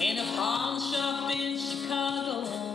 in a pawn shop in Chicago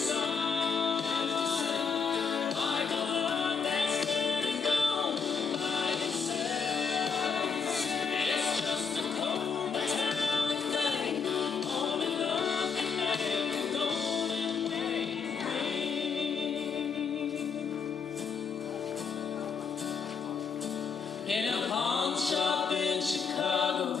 in a pawn shop in Chicago.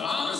I'm